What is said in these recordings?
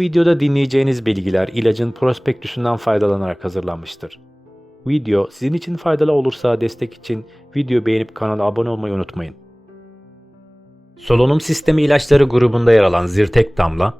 videoda dinleyeceğiniz bilgiler ilacın prospektüsünden faydalanarak hazırlanmıştır. Video sizin için faydalı olursa destek için video beğenip kanala abone olmayı unutmayın. Solunum sistemi ilaçları grubunda yer alan Zyrtec damla,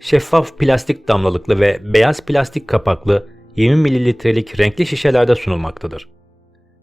şeffaf plastik damlalıklı ve beyaz plastik kapaklı 20 mililitrelik renkli şişelerde sunulmaktadır.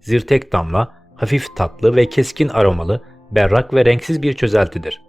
Zyrtec damla, hafif tatlı ve keskin aromalı, berrak ve renksiz bir çözeltidir.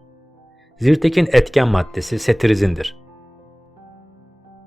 Zyrtek'in etken maddesi setrizindir.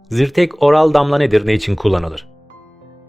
Zyrtek oral damla nedir, ne için kullanılır?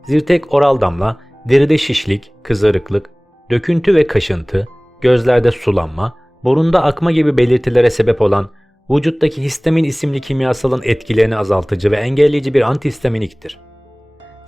Zyrtek oral damla, deride şişlik, kızarıklık, döküntü ve kaşıntı, gözlerde sulanma, burunda akma gibi belirtilere sebep olan vücuttaki histamin isimli kimyasalın etkilerini azaltıcı ve engelleyici bir antihistaminiktir.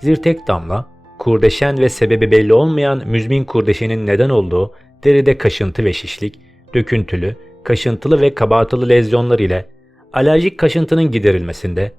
Zyrtek damla, kurdeşen ve sebebi belli olmayan müzmin kurdeşenin neden olduğu deride kaşıntı ve şişlik, döküntülü, kaşıntılı ve kabartılı lezyonlar ile alerjik kaşıntının giderilmesinde,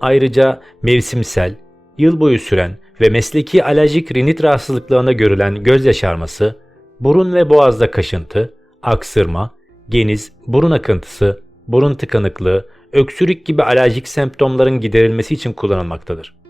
ayrıca mevsimsel, yıl boyu süren ve mesleki alerjik rinit rahatsızlıklarında görülen göz yaşarması, burun ve boğazda kaşıntı, aksırma, geniz, burun akıntısı, burun tıkanıklığı, öksürük gibi alerjik semptomların giderilmesi için kullanılmaktadır.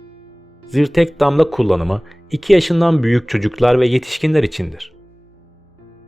Zyrtek damla kullanımı 2 yaşından büyük çocuklar ve yetişkinler içindir.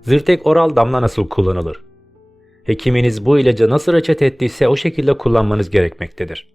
Zyrtek oral damla nasıl kullanılır? Hekiminiz bu ilacı nasıl reçet ettiyse o şekilde kullanmanız gerekmektedir.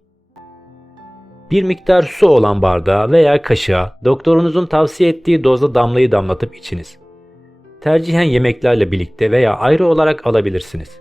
Bir miktar su olan bardağa veya kaşığa doktorunuzun tavsiye ettiği dozda damlayı damlatıp içiniz. Tercihen yemeklerle birlikte veya ayrı olarak alabilirsiniz.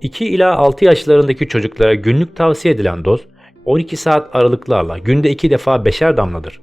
2 ila 6 yaşlarındaki çocuklara günlük tavsiye edilen doz 12 saat aralıklarla günde 2 defa 5'er damladır.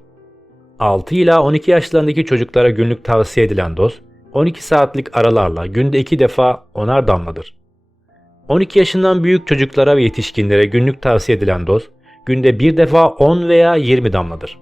6 ila 12 yaşlarındaki çocuklara günlük tavsiye edilen doz 12 saatlik aralarla günde 2 defa 10'ar damladır. 12 yaşından büyük çocuklara ve yetişkinlere günlük tavsiye edilen doz günde bir defa 10 veya 20 damladır.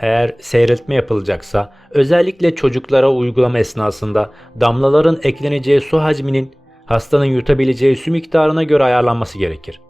Eğer seyretme yapılacaksa özellikle çocuklara uygulama esnasında damlaların ekleneceği su hacminin hastanın yutabileceği su miktarına göre ayarlanması gerekir.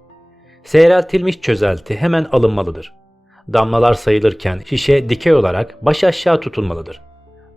Seyreltilmiş çözelti hemen alınmalıdır. Damlalar sayılırken şişe dikey olarak baş aşağı tutulmalıdır.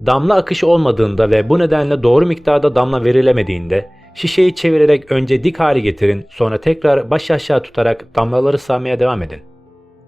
Damla akışı olmadığında ve bu nedenle doğru miktarda damla verilemediğinde şişeyi çevirerek önce dik hale getirin sonra tekrar baş aşağı tutarak damlaları sağmaya devam edin.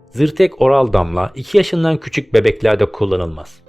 Zyrtek oral damla 2 yaşından küçük bebeklerde kullanılmaz.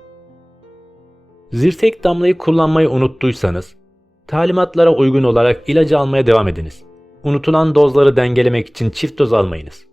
Zyrtek damlayı kullanmayı unuttuysanız talimatlara uygun olarak ilacı almaya devam ediniz. Unutulan dozları dengelemek için çift doz almayınız.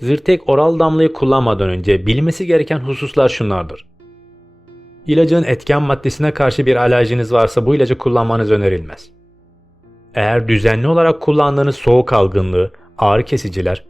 Zyrtek oral damlayı kullanmadan önce bilmesi gereken hususlar şunlardır. İlacın etken maddesine karşı bir alerjiniz varsa bu ilacı kullanmanız önerilmez. Eğer düzenli olarak kullandığınız soğuk algınlığı, ağrı kesiciler,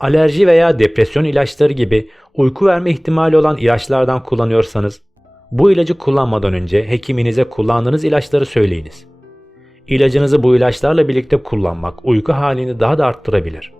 alerji veya depresyon ilaçları gibi uyku verme ihtimali olan ilaçlardan kullanıyorsanız, bu ilacı kullanmadan önce hekiminize kullandığınız ilaçları söyleyiniz. İlacınızı bu ilaçlarla birlikte kullanmak uyku halini daha da arttırabilir.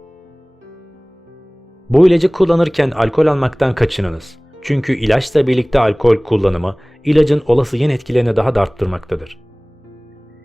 Bu ilacı kullanırken alkol almaktan kaçınınız. Çünkü ilaçla birlikte alkol kullanımı ilacın olası yan etkilerini daha da arttırmaktadır.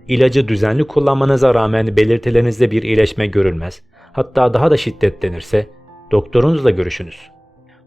İlacı düzenli kullanmanıza rağmen belirtilerinizde bir iyileşme görülmez, hatta daha da şiddetlenirse doktorunuzla görüşünüz.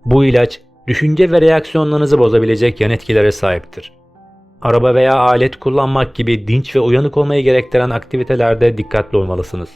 Bu ilaç düşünce ve reaksiyonlarınızı bozabilecek yan etkilere sahiptir. Araba veya alet kullanmak gibi dinç ve uyanık olmayı gerektiren aktivitelerde dikkatli olmalısınız.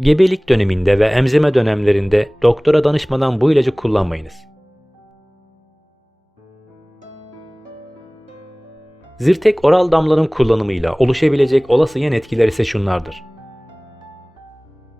Gebelik döneminde ve emzirme dönemlerinde doktora danışmadan bu ilacı kullanmayınız. Zyrtek oral damlanın kullanımıyla oluşabilecek olası yan etkiler ise şunlardır.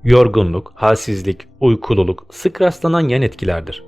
Yorgunluk, halsizlik, uykululuk sık rastlanan yan etkilerdir.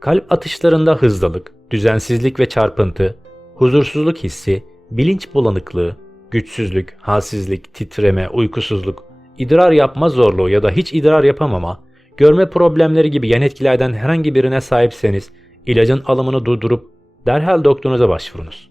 Kalp atışlarında hızlılık, düzensizlik ve çarpıntı, huzursuzluk hissi, bilinç bulanıklığı, güçsüzlük, halsizlik, titreme, uykusuzluk, idrar yapma zorluğu ya da hiç idrar yapamama, görme problemleri gibi yan etkilerden herhangi birine sahipseniz ilacın alımını durdurup derhal doktorunuza başvurunuz.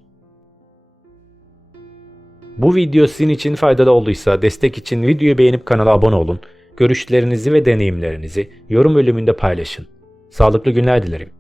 Bu video sizin için faydalı olduysa destek için videoyu beğenip kanala abone olun. Görüşlerinizi ve deneyimlerinizi yorum bölümünde paylaşın. Sağlıklı günler dilerim.